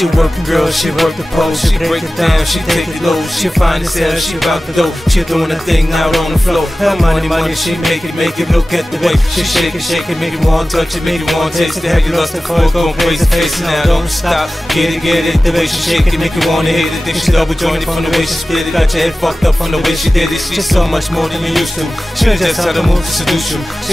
She work the girl, she work the pole, she break it down, she take it low, she find herself, she about the dough, she doing a thing out on the floor. Her money, money, she make it, make it. Look at the way she shake it, shake it, make it want touch it, make it want taste it. Have you lost the fuck, going crazy, face now, don't stop, get it, get it. The way she shake it, make you wanna hit it. Think she double jointed from the way she split it, got your head fucked up from the way she did it. She's so much more than you used to. She knows just how to move to seduce you. She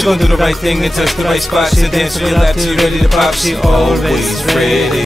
gonna do the right thing and touch the right spot. She dance on your lap till ready to pop. She always ready.